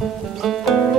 Música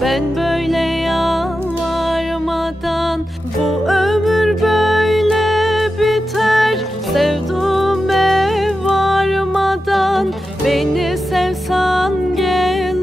Ben böyle yalvarmadan bu ömür böyle biter. Sevduğume varmadan beni sevsen gel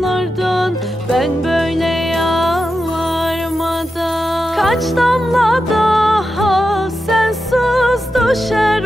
Ben böyle yalvarmadan. Kaç damla daha sensiz düşer.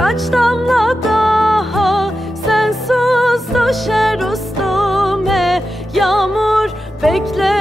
Kaç damla daha sensiz düşer üstüme Yağmur bekle.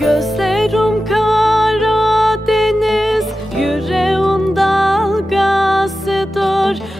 Gözlerim kara deniz Yüreğim dalgasıdır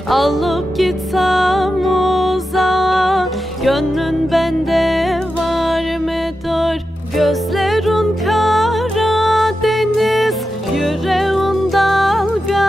Alıp gitsem uzağa Gönlün bende var mıdır? Gözlerin kara deniz Yüreğim dalgasıdır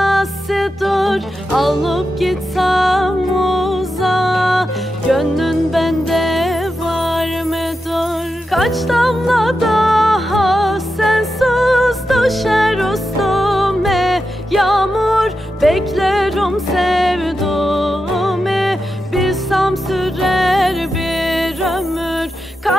Alıp gitsem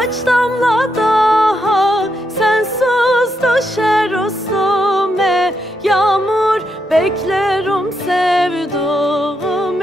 Kaç damla daha sensiz düşer üstüme Yağmur beklerim um sevduğumu.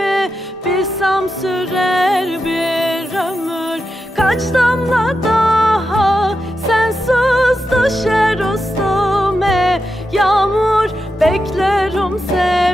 Bilsem sürer bir ömür. Kaç damla daha sensiz düşer üstüme Yağmur beklerim um sevduğumu